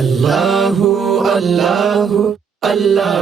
আল্লাহু আল্লাহু আল্লাহু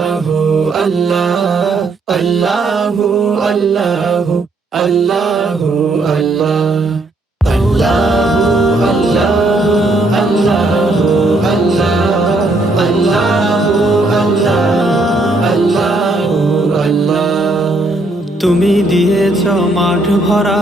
তুমি দিয়েছ মাঠ ভরা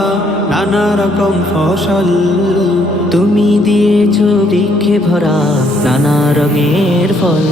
নানা রকম ফসল। তুমি দিয়েছ বৃক্ষে ভরা নানা রঙের ফল।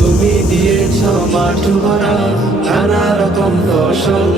তুমি দিয়েছ মাঠ ভরা নানা রকম ফসল।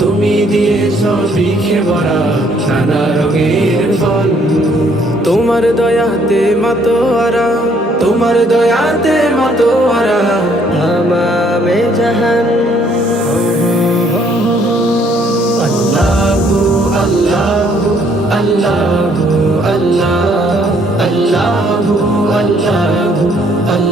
তুমি দিয়েছ বৃক্ষে ভরা নানা রঙের ফল। তোমার দয়াতে মাতোয়ারা তোমার দয়াতে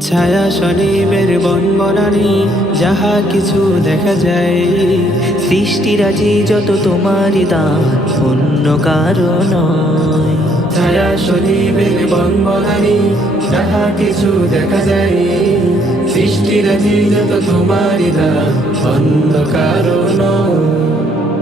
ছায়া শনিবের বন বনানি যাহা কিছু দেখা যায়। সৃষ্টিরাজি যত তোমারই দান, অন্য কারণ নয়। ছায়া শরীরের বনবনানি, যাহা কিছু দেখা যায়। সৃষ্টিরাজি যত তোমারই দান অন্য কারণ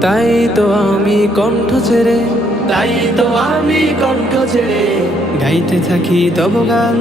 তাই তো আমি কণ্ঠ ছেড়ে, তাই তো আমি কণ্ঠ ছেড়ে গাইতে থাকি তব গান।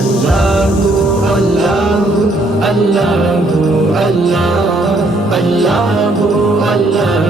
আল্লাহু, আল্লাহ, আল্লাহু আল্লাহু আল্লাহু।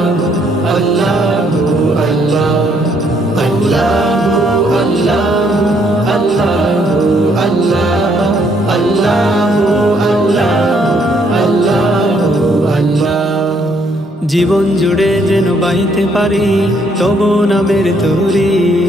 জীবন জুড়ে যেন বাইতে পারি তব নামের তরি।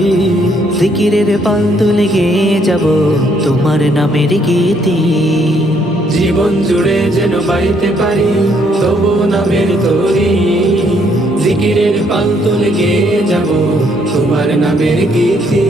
জিকিরের পাল তুলে গিয়ে যাব তোমার নামের গীতি। জীবন জুড়ে যেন পাইতে পারি তবু নামের তরি। জিকিরের পাল তুলে গিয়ে যাব তোমার নামের গীতি।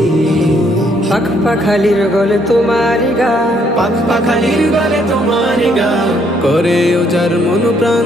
পাখ পাখালির গলে তোমার গান। পাখ পাখালির গলে তোমার গান। করে ওজার মন প্রাণ।